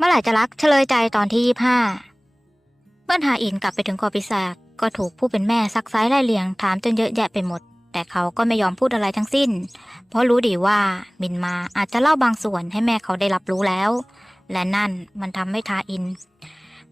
เมื่อไหร่จะรักเฉลยใจตอนที่ยี่ห้าเมื่อทาอินกลับไปถึงกาะปีศาจก็ถูกผู้เป็นแม่ซักไซ้ไล่เลียงถามจนเยอะแยะไปหมด แต่เขาก็ไม่ยอมพูดอะไรทั้งสิ้น เพราะรู้ดีว่ามินมาอาจจะเล่าบางส่วนให้แม่เขาได้รับรู้แล้ว และนั่นมันทำให้ทาอิน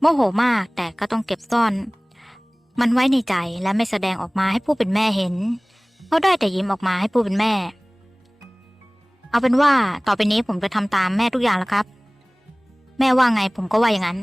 โมโหมากแต่ก็ต้องเก็บซ่อน มันไว้ในใจและไม่แสดงออกมาให้ผู้เป็นแม่เห็นเขาได้แต่ยิ้มออกมาให้ผู้เป็นแม่ เอาเป็นว่าต่อไปนี้ผมจะทำตามแม่ทุกอย่างแล้วครับ แม่ว่าไงผมก็ว่าอย่างนั้น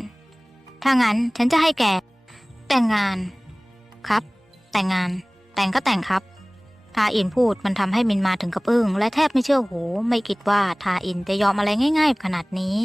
ถ้างั้นฉันจะให้แก แต่งงาน ครับ แต่งงาน แต่งก็แต่งครับ ทาอินพูดมันทำให้มินมาถึงกับอึ้งและแทบไม่เชื่อหู ไม่คิดว่าทาอินจะยอมอะไรง่าย ๆ ขนาดนี้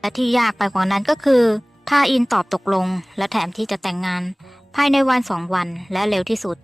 และที่ยากไปกว่านั้นก็คือทาอินตอบตกลง และแถมที่จะแต่งงาน ภายในวันสองวันและเร็วที่สุด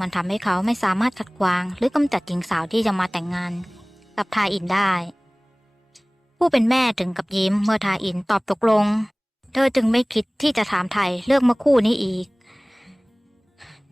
มันทำให้เขาไม่สามารถขัดขวาง หรือกำจัดหญิงสาวที่จะมาแต่งงาน กับทาอินได้ ผู้เป็นแม่ถึงกับยิ้มเมื่อทาอินตอบตกลง เธอจึงไม่คิดที่จะถามไทยเลือกมาคู่นี้อีก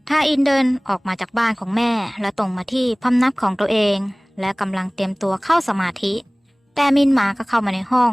ทาอินเดินออกมาจากบ้านของแม่และตรงมาที่พำนักของตัวเอง และกำลังเตรียมตัวเข้าสมาธิ แต่มินหมาก็เข้ามาในห้อง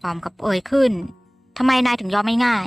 พร้อมกับเอ่ยขึ้นทำไมนายถึงยอมไม่ง่าย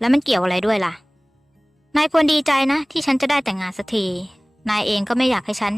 แล้วมันเกี่ยวอะไรด้วยล่ะ นายควรดีใจนะ ที่ฉันจะได้แต่งงานสักที นายเองก็ไม่อยากให้ฉัน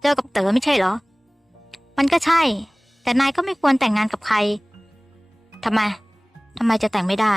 เจอกับเต๋อไม่ใช่เหรอ มันก็ใช่ แต่นายก็ไม่ควรแต่งงานกับใครทำไมทำไมจะแต่งไม่ได้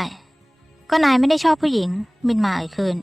ก็นายไม่ได้ชอบผู้หญิง มินมาเอ่ยขึ้น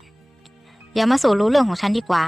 อย่ามาสู่รู้เรื่องของฉันดีกว่า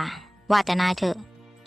ว่าแต่นายเถอะ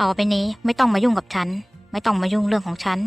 ต่อไปนี้ไม่ต้องมายุ่งกับฉัน ไม่ต้องมายุ่งเรื่องของฉัน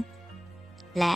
และ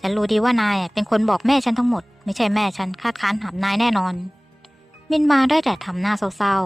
ฉันรู้ดีว่านายเป็นคนบอกแม่ฉันทั้งหมด ไม่ใช่แม่ฉันคาดค้นหามนายแน่นอน มินมาได้แต่ทำหน้าเศร้า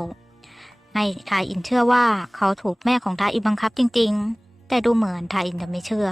ๆในทายอินเชื่อว่าเขาถูกแม่ของทายอินบังคับจริง ๆ แต่ดูเหมือนทายอินจะไม่เชื่อ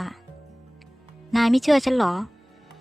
นายไม่เชื่อฉันเหรอ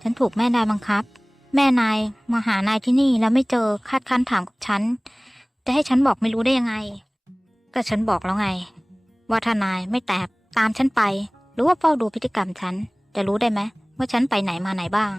ฉันถูกแม่นายบังคับ แม่นายมาหานายที่นี่แล้วไม่เจอคาดคั้นถามกับฉัน จะให้ฉันบอกไม่รู้ได้ยังไง ก็ฉันบอกแล้วไง ว่าถ้านายไม่แตบตามฉันไป หรือว่าเฝ้าดูพฤติกรรมฉัน จะรู้ได้ไหมว่าฉันไปไหนมาไหนบ้าง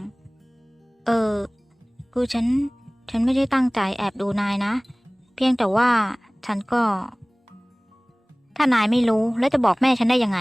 เออ คือฉัน ฉันไม่ได้ตั้งใจแอบดูนายนะ เพียงแต่ว่าฉันก็ ถ้านายไม่รู้แล้วจะบอกแม่ฉันได้ยังไง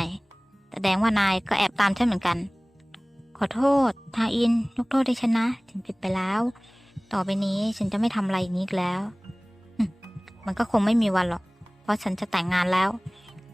แสดงว่านายก็แอบตามฉันเหมือนกัน อโทษ ทาอินยกโทษให้ฉันนะ ฉันผิดไปแล้ว ต่อไปนี้ฉันจะไม่ทำอะไรอย่างนี้อีกแล้วมมันก็คงไม่มีวันหรอก เพราะฉันจะแต่งงานแล้ว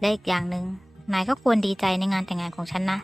และอีกอย่างหนึ่งนายก็ควรดีใจในงานแต่งงานของฉันนะ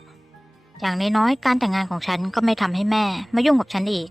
อย่างน้อยๆการแต่งงานของฉันก็ไม่ทำให้แม่มายุ่งกับฉันอีก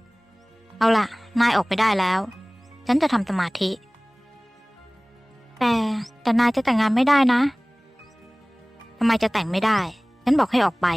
เอาล่ะ นายออกไปได้แล้ว ฉันจะทำสมาธิ แต่แต่นายจะแต่งงานไม่ได้นะทำไมจะแต่งไม่ได้ ฉันบอกให้ออกไป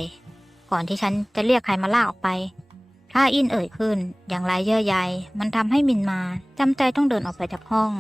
ก่อนที่ฉันจะเรียกใครมาลากออกไป ถ้าอินเอ่ยขึ้น อย่างไรเย่อใยมันทำให้มินมาจำใจต้องเดินออกไปจากห้อง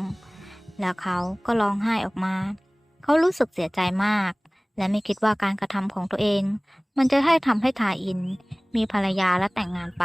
แล้วเขาก็ร้องไห้ออกมา เขารู้สึกเสียใจมาก และไม่คิดว่าการกระทำของตัวเอง มันจะให้ทำให้ทาอิน มีภรรยาและแต่งงานไป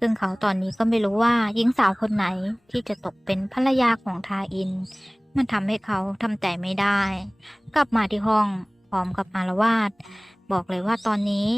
ซึ่งเขาตอนนี้ก็ไม่รู้ว่าหญิงสาวคนไหนที่จะตกเป็นภรรยาของทาอิน มันทำให้เขาทำใจไม่ได้ กลับมาที่ห้องพร้อมกับอารวาส บอกเลยว่าตอนนี้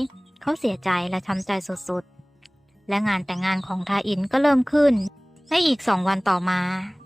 เขาเสียใจและช้ำใจสุดๆ และงานแต่งงานของทาอินก็เริ่มขึ้นในอีกสองวันต่อมา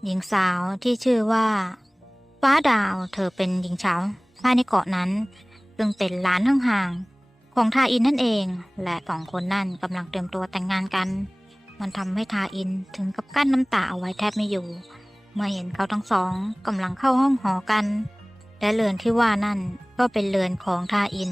หญิงสาวที่ชื่อว่า ฟ้าดาวเธอเป็นหญิงสาวภายในเกาะนั้น ซึ่งเป็นหลานห่างๆของทาอินนั่นเอง และสองคนนั่นกำลังเตรียมตัวแต่งงานกัน มันทำให้ทาอินถึงกับกั้นน้ำตาเอาไว้แทบไม่อยู่เมื่อเห็นเขาทั้งสองกำลังเข้าห้องหอกัน และเรือนที่ว่านั่นก็เป็นเรือนของทาอิน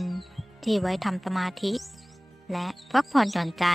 ที่ไว้ทำสมาธิ และพักผ่อนหย่อนใจ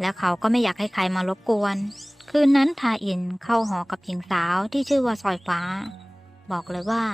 และเขาก็ไม่อยากให้ใครมารบกวน คืนนั้นทาอินเข้าหอกับหญิงสาวที่ชื่อว่าสอยฟ้า บอกเลยว่า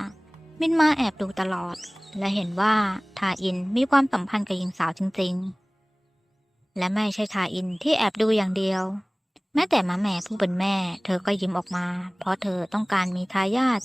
มินมาแอบดูตลอด และเห็นว่าทาอินมีความสัมพันธ์กับหญิงสาวจริงๆ และไม่ใช่ทาอินที่แอบดูอย่างเดียวแม้แต่มาแม่ผู้เป็นแม่ เธอก็ยิ้มออกมา เพราะเธอต้องการมีทายาท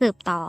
สืบต่อ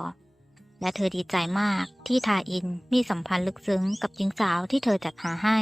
และเธอดีใจมากที่ทาอินมีสัมพันธ์ลึกซึ้งกับหญิงสาวที่เธอจัดหาให้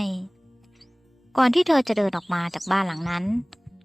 ก่อนที่เธอจะเดินออกมาจากบ้านหลังนั้น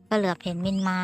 ก็เหลือบเห็นมินมา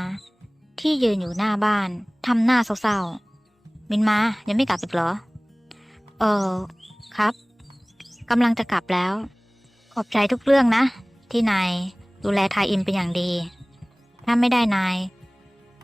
ที่ยืนอยู่หน้าบ้านทำหน้าเศร้าๆ มินมายังไม่กลับอีกเหรอ เออครับกำลังจะกลับแล้ว ขอบใจทุกเรื่องนะ ที่นายดูแลทายอินเป็นอย่างดี ถ้าไม่ได้นาย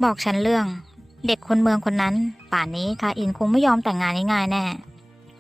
บอกฉันเรื่อง เด็กคนเมืองคนนั้น ป่านนี้ทาอินคงไม่ยอมแต่งงานง่ายๆแน่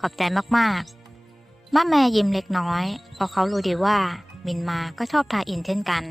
ขอบใจมากๆม่าแม่ยิ้มเล็กน้อย เพราะเขารู้ดีว่า มินมาก็ชอบทาอินเช่นกัน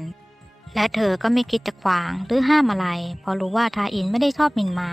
และเธอก็ไม่คิดจะขวางหรือห้ามอะไรเพราะรู้ว่าทาอินไม่ได้ชอบมินมา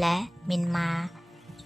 และมินมา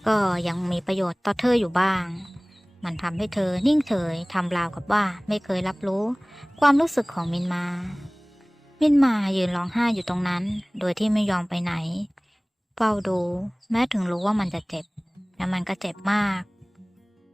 ก็ยังมีประโยชน์ต่อเธออยู่บ้าง มันทำให้เธอนิ่งเฉยทำราวกับว่าไม่เคยรับรู้ ความรู้สึกของมินมามินมายืนร้องไห้อยู่ตรงนั้น โดยที่ไม่ยอมไปไหน เฝ้าดู แม้ถึงรู้ว่ามันจะเจ็บและมันก็เจ็บมาก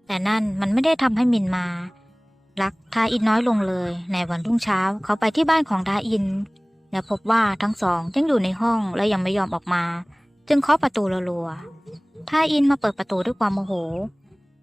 แต่นั่นมันไม่ได้ทำให้มินมา รักทาอินน้อยลงเลย ในวันรุ่งเช้าเขาไปที่บ้านของทาอิน และพบว่าทั้งสองยังอยู่ในห้องและยังไม่ยอมออกมา จึงเคาะประตูรัวๆทาอินมาเปิดประตูด้วยความโมโห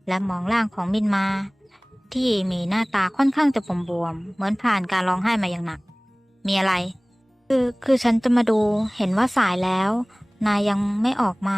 และมองร่างของมินมา ที่มีหน้าตาค่อนข้างจะบวมๆเหมือนผ่านการร้องไห้มาอย่างหนัก มีอะไร คือคือฉันจะมาดูเห็นว่าสายแล้ว นายยังไม่ออกมา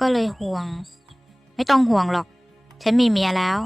ก็เลยห่วง ไม่ต้องห่วงหรอก ฉันมีเมียแล้ว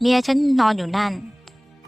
เมียฉันนอนอยู่นั่น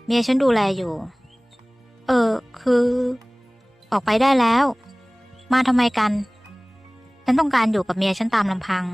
เมียฉันดูแลอยู่ เออ คือ ออกไปได้แล้ว มาทำไมกัน ฉันต้องการอยู่กับเมียฉันตามลำพัง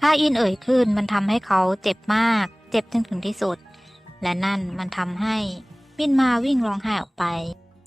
ถ้าอินเอ่ยขึ้นมันทำให้เขาเจ็บมาก เจ็บจนถึงที่สุด และนั่นมันทำให้มินมาวิ่งร้องไห้ออกไป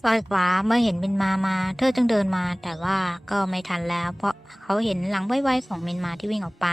สร้อยฟ้าเมื่อเห็นเมินมามา เธอจึงเดินมา แต่ว่าก็ไม่ทันแล้ว เพราะเขาเห็นหลังไวๆของเมนมาที่วิ่งออกไป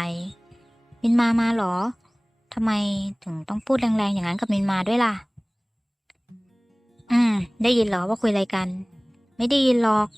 เมนมามาหรอทำไมถึงต้องพูดแรงๆอย่างนั้นกับเมนมาด้วยล่ะ อืม ได้ยินเหรอว่าคุยอะไรกัน ไม่ได้ยินหรอก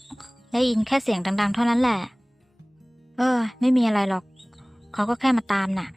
ได้ยินแค่เสียงดัง ๆ เท่านั้นแหละ เออ ไม่มีอะไรหรอก เขาก็แค่มาตามน่ะ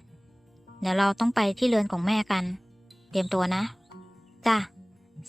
เดี๋ยวเราต้องไปที่เรือนของแม่กัน เตรียมตัวนะ จ้ะ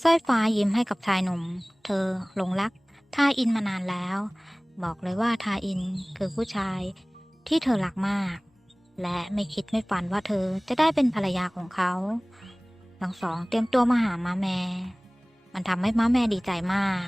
สร้อยฟ้ายิ้มให้กับชายหนุ่ม เธอหลงรักทาอินมานานแล้ว บอกเลยว่าทาอินคือผู้ชายที่เธอรักมาก และไม่คิดไม่ฝันว่าเธอจะได้เป็นภรรยาของเขา ทั้งสองเตรียมตัวมาหาม้าแม่ มันทำให้ม้าแม่ดีใจมาก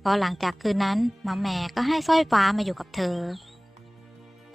เพราะหลังจากคืนนั้นม้าแม่ก็ให้สร้อยฟ้ามาอยู่กับเธอ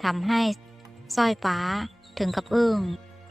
ทำให้สร้อยฟ้าถึงกับอึ้ง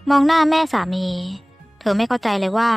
มองหน้าแม่สามี เธอไม่เข้าใจเลยว่า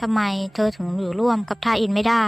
ทำไมเธอถึงอยู่ร่วมกับทาอินไม่ได้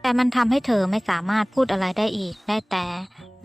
แต่มันทำให้เธอไม่สามารถพูดอะไรได้อีก ได้แต่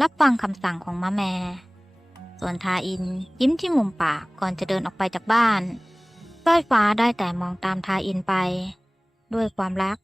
รับฟังคำสั่งของม้าแม่ ส่วนทาอินยิ้มที่มุมปากก่อนจะเดินออกไปจากบ้านสร้อยฟ้าได้แต่มองตามทาอินไป ด้วยความรัก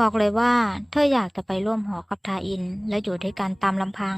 บอกเลยว่าเธออยากจะไปร่วมหอกับทาอิน และอยู่ด้วยกันตามลำพัง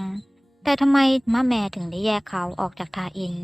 แต่ทำไมม้าแม่ถึงได้แยกเขาออกจากทาอิน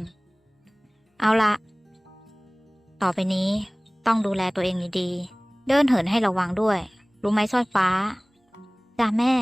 เอาละ ต่อไปนี้ต้องดูแลตัวเองดีๆ เดินเหินให้ระวังด้วย รู้ไหมสร้อยฟ้า จ้าแม่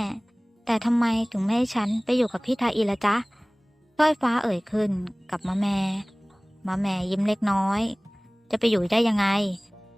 แต่ทำไมถึงไม่ให้ฉันไปอยู่กับพี่ทาอินละจ๊ะสร้อยฟ้าเอ่ยขึ้นกับมะแม่มะแม่ยิ้มเล็กน้อย จะไปอยู่ได้ยังไง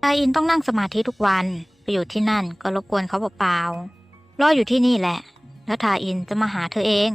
ทาอินต้องนั่งสมาธิทุกวัน ไปอยู่ที่นั่นก็รบกวนเขาเปล่าๆรออยู่ที่นี่แหละ แล้วทาอินจะมาหาเธอเอง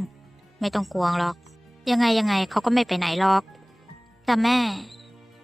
ไม่ต้องกลัวหรอก ยังไงยังไงเขาก็ไม่ไปไหนหรอกจ้าแม่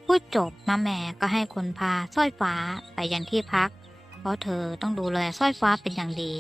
พูดจบมาแม่ก็ให้คนพาสร้อยฟ้าไปยังที่พัก เพราะเธอต้องดูแลสร้อยฟ้าเป็นอย่างดี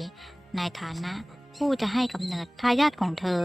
ในฐานะ ผู้จะให้กำเนิดทายาทของเธอ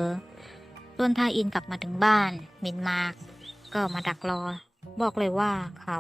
ส่วนทาอินกลับมาถึงบ้าน มินมากก็มาดักรอ บอกเลยว่าเขา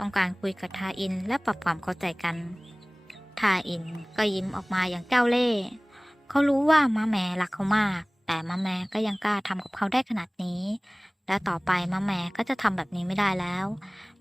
ต้องการคุยกับทาอินและปรับความเข้าใจกัน ทาอินก็ยิ้มออกมาอย่างเจ้าเล่ห์เขารู้ว่ามาแม่รักเขามาก แต่มาแม่ก็ยังกล้าทำกับเขาได้ขนาดนี้ และต่อไปมาแม่ก็จะทำแบบนี้ไม่ได้แล้ว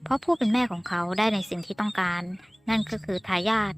เพราะผู้เป็นแม่ของเขาได้ในสิ่งที่ต้องการ นั่นก็คือทายาท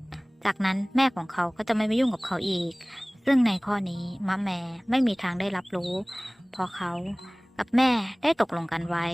จากนั้นแม่ของเขาก็จะไม่ไปยุ่งกับเขาอีก ซึ่งในข้อนี้มะแม่ไม่มีทางได้รับรู้ เพราะเขากับแม่ได้ตกลงกันไว้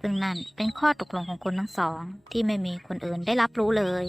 ซึ่งนั่นเป็นข้อตกลงของคนทั้งสอง ที่ไม่มีคนอื่นได้รับรู้เลย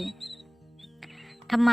ทำไม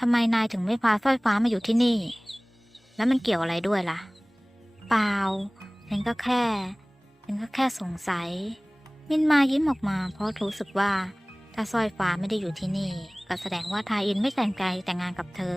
ทำไมนายถึงไม่พาสร้อยฟ้ามาอยู่ที่นี่ แล้วมันเกี่ยวอะไรด้วยล่ะ เปล่าฉันก็แค่ ฉันก็แค่สงสัย มินมายิ้มออกมา เพราะรู้สึกว่า ถ้าสร้อยฟ้าไม่ได้อยู่ที่นี่ ก็แสดงว่าทาอินไม่แต่งใจแต่งงานกับเธอ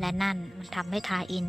และนั่นมันทำให้ทาอิน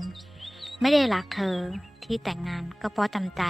ไม่ได้รักเธอที่แต่งงานก็เพราะจำใจ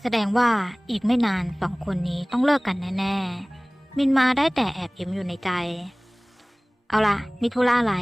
แสดงว่าอีกไม่นานสองคนนี้ต้องเลิกกันแน่ๆ มินมาได้แต่แอบยิ้มอยู่ในใจ เอาละมีธุระอะไร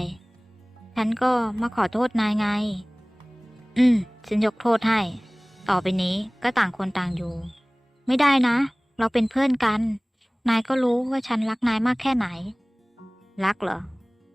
ฉันก็มาขอโทษนายไง อืมฉันยกโทษให้ ต่อไปนี้ก็ต่างคนต่างอยู่ ไม่ได้นะ เราเป็นเพื่อนกัน นายก็รู้ว่าฉันรักนายมากแค่ไหน รักเหรอ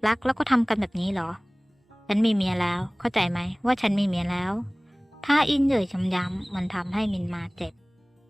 รักแล้วก็ทำกันแบบนี้เหรอ ฉันมีเมียแล้ว เข้าใจไหมว่าฉันมีเมียแล้ว ถ้าอินเย่ยย้ำๆมันทำให้มินมาเจ็บ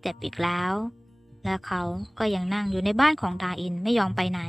เจ็บอีกแล้ว และเขาก็ยังนั่งอยู่ในบ้านของทาอินไม่ยอมไปไหน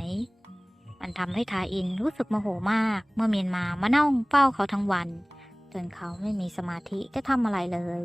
มันทำให้ทาอินรู้สึกโมโหมาก เมื่อมีนมามานั่งเฝ้าเขาทั้งวัน จนเขาไม่มีสมาธิจะทำอะไรเลย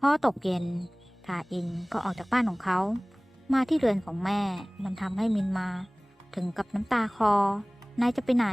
พอตกเย็นทาอินก็ออกจากบ้านของเขา มาที่เรือนของแม่มันทำให้มินมา ถึงกับน้ำตาคอนายจะไปไหน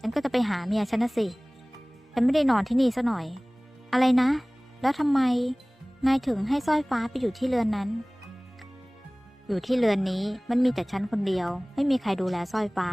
ฉันก็จะไปหาเมียฉันนะสิ ฉันไม่ได้นอนที่นี่ซะหน่อย อะไรนะ แล้วทำไม นายถึงให้สร้อยฟ้าไปอยู่ที่เรือนนั้น อยู่ที่เรือนนี้มันมีแต่ฉันคนเดียว ไม่มีใครดูแลสร้อยฟ้า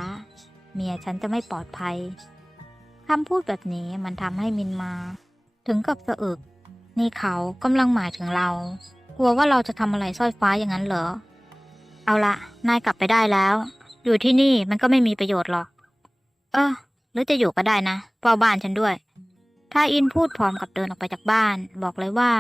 เมียฉันจะไม่ปลอดภัยคำพูดแบบนี้มันทำให้มินมา ถึงกับสะอึก นี่เขากำลังหมายถึงเรา กลัวว่าเราจะทำอะไรสร้อยฟ้าอย่างนั้นเหรอ เอาละนายกลับไปได้แล้ว อยู่ที่นี่มันก็ไม่มีประโยชน์หรอก เออ หรือจะอยู่ก็ได้นะเฝ้าบ้านฉันด้วยถ้าอินพูดพร้อมกับเดินออกไปจากบ้าน บอกเลยว่า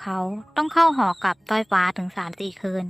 เขาต้องเข้าหอกับต้อยฟ้าถึงสามสี่คืน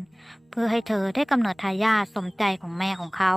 เพื่อให้เธอได้กำเนิดทายาทสมใจของแม่ของเขา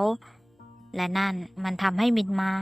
และนั่นมันทำให้มินมา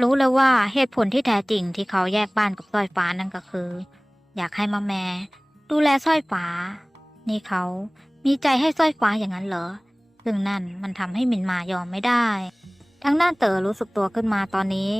รู้แล้วว่าเหตุผลที่แท้จริงที่เขาแยกบ้านกับสร้อยฟ้านั่นก็คือ อยากให้มาแม่ดูแลสร้อยฟ้า นี่เขามีใจให้สร้อยฟ้าอย่างนั้นเหรอ ซึ่งนั่นมันทำให้มินมายอมไม่ได้ ทั้งด้านเต๋อรู้สึกตัวขึ้นมาตอนนี้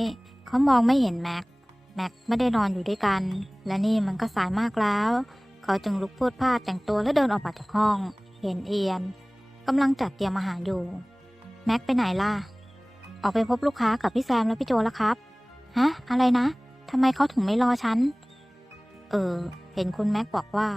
เขามองไม่เห็นแม็ก แม็กไม่ได้นอนอยู่ด้วยกัน และนี่มันก็สายมากแล้ว เขาจึงลุกพูดพลาดแต่งตัวและเดินออกมาจากห้อง เห็นเอียนกำลังจัดเตรียมอาหารอยู่ แม็กไปไหนล่ะ ออกไปพบลูกค้ากับพี่แซมและพี่โจแล้วครับ ฮะ อะไรนะทำไมเขาถึงไม่รอฉัน เออ เห็นคุณแม็กบอกว่า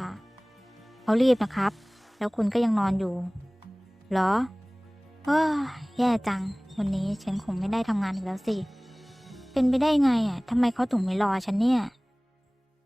เขารีบนะครับ แล้วคุณก็ยังนอนอยู่เหรอเออแย่จัง วันนี้ฉันคงไม่ได้ทำงานอีกแล้วสิ เป็นไปได้ไงอะทำไมเขาถึงไม่รอฉันเนี่ย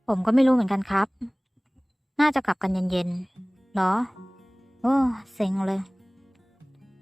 ผมก็ไม่รู้เหมือนกันครับ น่าจะกลับกันเย็นๆเหรอ โอ้เซ็งเลย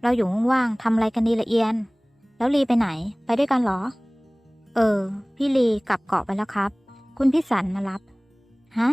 เราอยู่ว่างๆทำอะไรกันดีละเอียน แล้วลีไปไหน ไปด้วยกันเหรอ เออ พี่ลีกลับเกาะไปแล้วครับ คุณพิสันมารับ ฮะ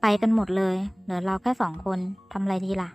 ไปกันหมดเลย เหลือเราแค่สองคนทำอะไรดีล่ะ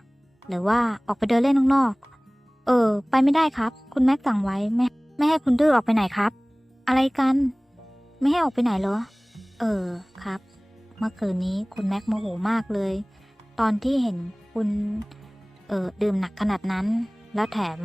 หรือว่าออกไปเดินเล่นข้างนอก เออ ไปไม่ได้ครับ คุณแม็กสั่งไว้ไม่ไม่ให้คุณดื้อออกไปไหนครับ อะไรกัน ไม่ให้ออกไปไหนเหรอ เออครับ เมื่อคืนนี้คุณแม็กโมโหมากเลย ตอนที่เห็นคุณ เออดื่มหนักขนาดนั้น แล้วแถม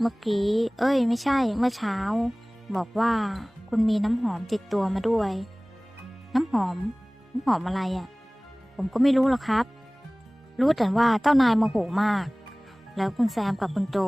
เมื่อกี้ เอ้ย ไม่ใช่ เมื่อเช้า บอกว่าคุณมีน้ำหอมติดตัวมาด้วย น้ำหอม น้ำหอมอะไรอะ่ะ ผมก็ไม่รู้หรอกครับ รู้แต่ว่าเจ้านายโมโหมาก แล้วคุณแซมกับคุณโจ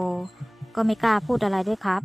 ก็ไม่กล้าพูดอะไรด้วยครับ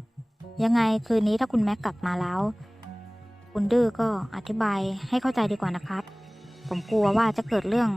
ยังไงคืนนี้ถ้าคุณแม็กกลับมาแล้ว คุณดื้อก็อธิบายให้เข้าใจดีกว่านะครับ ผมกลัวว่าจะเกิดเรื่อง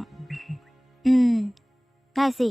อืม ได้สิ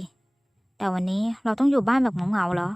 แต่วันนี้เราต้องอยู่บ้านแบบเหงาๆเหรอ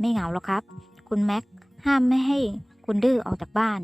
ไม่เหงาหรอกครับ คุณแม็กห้ามไม่ให้คุณดื้อออกจากบ้าน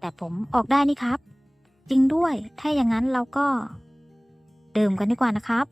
แต่ผมออกได้นี่ครับ จริงด้วย ถ้าอย่างนั้นเราก็ ดื่มกันดีกว่านะครับ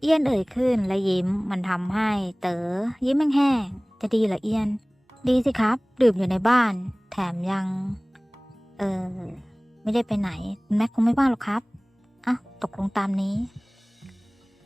เอียนเอ่ยขึ้นและยิ้มมันทำให้เต๋อยิ้มแห้งๆจะดีเหรอเอียน ดีสิครับ ดื่มอยู่ในบ้าน แถมยัง เออไม่ได้ไปไหนแม็กคงไม่ว่าหรอกครับอะตกลงตามนี้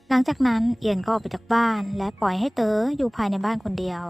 หลังจากนั้นเอียนก็ออกไปจากบ้าน และปล่อยให้เต๋ออยู่ภายในบ้านคนเดียว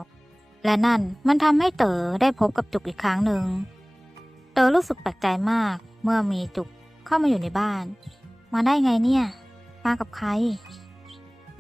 และนั่นมันทำให้เต๋อได้พบกับจุกอีกครั้งหนึ่ง เตอรู้สึกแปลกใจมาก เมื่อมีจุกเข้ามาอยู่ในบ้าน มาได้ไงเนี่ย มากับใคร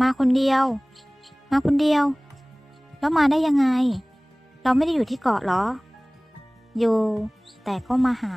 มาคนเดียว มาคนเดียว แล้วมาได้ยังไง เราไม่ได้อยู่ที่เกาะหรอ อยู่ แต่ก็มาหา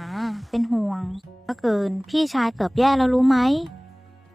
เป็นห่วง ก็เกินพี่ชายเกือบแย่แล้วรู้ไหม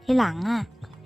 ที่หลังอะ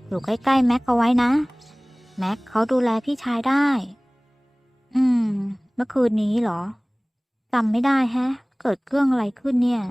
อยู่ใกล้ๆแม็กเอาไว้นะ แม็กเขาดูแลพี่ชายได้ อืม เมื่อคืนนี้เหรอจำไม่ได้แฮะ เกิดเรื่องอะไรขึ้นเนี่ย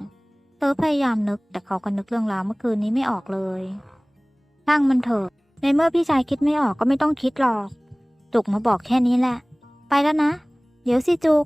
เตอพยายามนึก แต่เขาก็นึกเรื่องราวเมื่อคืนนี้ไม่ออกเลยช่างมันเถอะ ในเมื่อพี่ชายคิดไม่ออกก็ไม่ต้องคิดหรอก จุกมาบอกแค่นี้แหละ ไปแล้วนะ เดี๋ยวสิจุก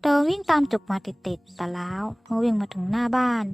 เตอวิ่งตามจุกมาติดๆแต่แล้วเมื่อวิ่งมาถึงหน้าบ้าน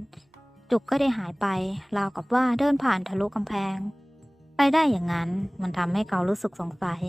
จุกก็ได้หายไป ราวกับว่าเดินผ่านทะลุกำแพง ไปได้อย่างนั้น มันทำให้เขารู้สึกสงสัย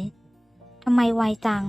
ทำไมไวจัง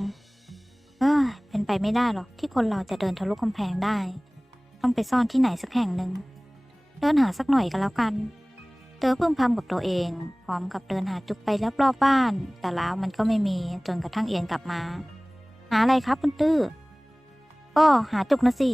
เออเป็นไปไม่ได้หรอกที่คนเราจะเดินทะลุกำแพงได้ ต้องไปซ่อนที่ไหนสักแห่งหนึ่ง เดินหาสักหน่อยกันแล้วกัน เตอพึ่งพำกับตัวเอง พร้อมกับเดินหาจุกไปรอบๆบ้าน แต่แล้วมันก็ไม่มีจนกระทั่งเอียนกลับมา หาอะไรครับคุณตื้อ ก็หาจุกนะสิ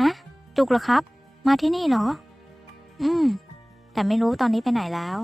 ฮะ จุกเหรอครับ มาที่นี่เหรอ อืม แต่ไม่รู้ตอนนี้ไปไหนแล้ว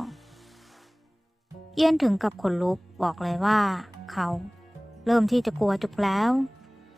เอี้ยนถึงกับขนลุกบอกเลยว่า เขา เริ่มที่จะกลัวจุกแล้ว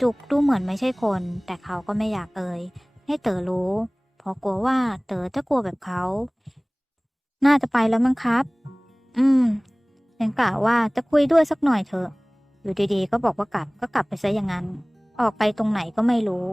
จุกดูเหมือนไม่ใช่คน แต่เขาก็ไม่อยากเอ่ย ให้เต๋อรู้ เพราะกลัวว่าเต๋อจะกลัวแบบเขา น่าจะไปแล้วมั้งครับ อืมฉันกะว่าจะคุยด้วยสักหน่อยเถอะ อยู่ดีๆ ก็บอกว่ากลับก็กลับไปซะอย่างนั้น ออกไปตรงไหนก็ไม่รู้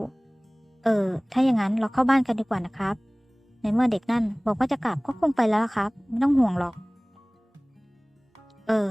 เออ ถ้าอย่างนั้นเราเข้าบ้านกันดีกว่านะครับ ในเมื่อเด็กนั่นบอกว่าจะกลับก็คงไปแล้วครับ ไม่ต้องห่วงหรอก เออ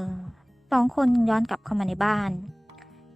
สองคนย้อนกลับเข้ามาในบ้าน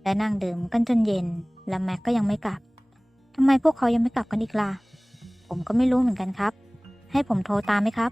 และนั่งดื่มกันจนเย็น และแม็กก็ยังไม่กลับทำไมพวกเขายังไม่กลับกันอีกล่ะ ผมก็ไม่รู้เหมือนกันครับ ให้ผมโทรตามไหมครับ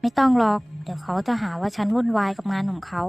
ไม่ต้องหรอก เดี๋ยวเขาจะหาว่าฉันวุ่นวายกับงานของเขา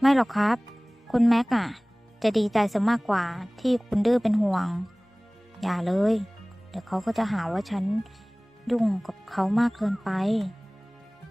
ไม่หรอกครับ คุณแม็กอะจะดีใจซะมากกว่าที่คุณดื้อเป็นห่วง อย่าเลย เดี๋ยวเขาก็จะหาว่าฉันยุ่งกับเขามากเกินไป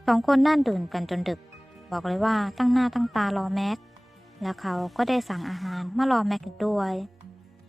สองคนนั่นดื่นกันจนดึก บอกเลยว่าตั้งหน้าตั้งตารอแม็ก แล้วเขาก็ได้สั่งอาหารมารอแม็กอีกด้วย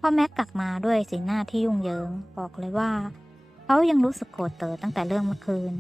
พอแม็กกลับมาด้วยสีหน้าที่ยุ่งเหยิง บอกเลยว่า เขายังรู้สึกโกรธเต๋อตั้งแต่เรื่องเมื่อคืน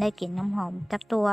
ได้กลิ่นน้ำหอมจากตัว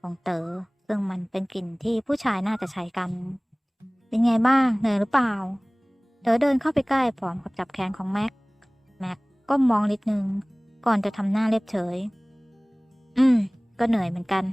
ของเต๋อซึ่งมันเป็นกลิ่นที่ผู้ชายน่าจะใช้กัน เป็นไงบ้างเหนื่อยหรือเปล่า เต๋อเดินเข้าไปใกล้พร้อมกับจับแขนของแม็ก แม็กก็มองนิดนึง ก่อนจะทำหน้าเรียบเฉย อืม ก็เหนื่อยเหมือนกัน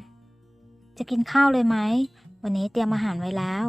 จะกินข้าวเลยไหม วันนี้เตรียมอาหารไว้แล้ว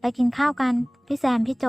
ไปกินข้าวกัน พี่แซม พี่โจ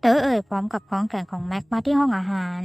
เต๋อเอ่ยพร้อมกับของแข่งของแม็กมาที่ห้องอาหาร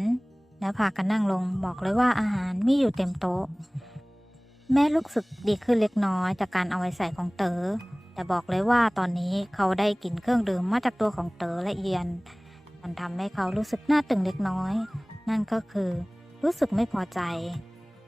แล้วพากันนั่งลงบอกเลยว่าอาหารมีอยู่เต็มโต๊ะ แม่รู้สึกดีขึ้นเล็กน้อยจากการเอาไว้ใส่ของเต๋อแต่บอกเลยว่าตอนนี้เขาได้กินเครื่องดื่มมาจากตัวของเต๋อและเอียน มันทำให้เขารู้สึกหน้าตึงเล็กน้อย นั่นก็คือรู้สึกไม่พอใจ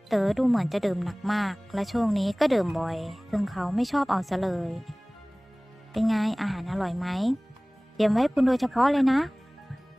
เต๋อดูเหมือนจะดื่มหนักมาก และช่วงนี้ก็ดื่มบ่อย ซึ่งเขาไม่ชอบเอาซะเลย เป็นไงอาหารอร่อยไหมเตรียมไว้คุณโดยเฉพาะเลยนะ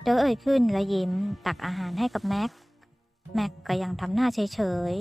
เต๋อเอ่ยขึ้นและยิ้ม ตักอาหารให้กับแม็ก แม็กก็ยังทำหน้าเฉย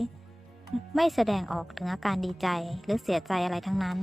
ๆ ไม่แสดงออกถึงอาการดีใจหรือเสียใจอะไรทั้งนั้น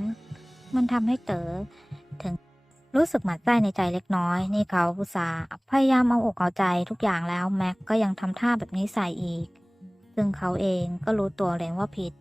มันทำให้เต๋อถึงรู้สึกหมันไส้ในใจเล็กน้อย นี่เขาอุตส่าห์พยายามเอาอกเอาใจทุกอย่างแล้วแม็กก็ยังทำท่าแบบนี้ใส่อีก ซึ่งเขาเองก็รู้ตัวเลยว่าผิด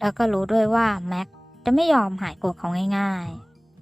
แล้วก็รู้ด้วยว่าแม็กจะไม่ยอมหายโกรธเขาง่าย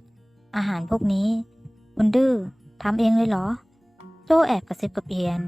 ๆ อาหารพวกนี้ คุณดื้อทำเองเลยเหรอ โจแอบกระซิบกับเอียน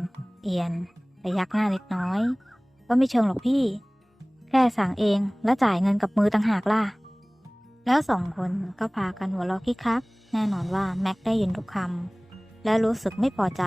เอียนไปยักหน้าเล็กน้อย ก็ไม่เชิงหรอกพี่ แค่สั่งเองแล้วจ่ายเงินกับมือต่างหากล่ะ แล้วสองคนก็พากันหัวเราะคิกคัก แน่นอนว่าแม็กได้ยินทุกคำและรู้สึกไม่พอใจ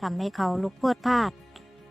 ทำให้เขาลุกพวดพลาด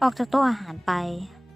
ออกจากโต๊ะอาหารไป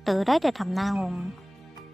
เต๋อได้แต่ทำหน้างง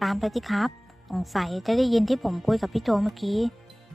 ตามไปที่ครับ สงสัยจะได้ยินที่ผมคุยกับพี่โจเมื่อกี้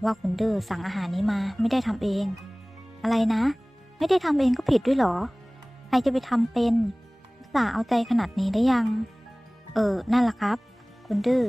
ว่าคุณดื้อสั่งอาหารนี้มาไม่ได้ทำเอง อะไรนะ ไม่ได้ทำเองก็ผิดด้วยหรอ ใครจะไปทำเป็นสาเอาใจขนาดนี้ได้ยัง เออ นั่นแหละครับ คุณดื้อ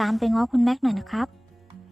ตามไปง้อคุณแม็กหน่อยนะครับ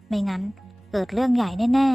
ไม่งั้นเกิดเรื่องใหญ่แน่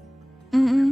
ๆ อืมอืม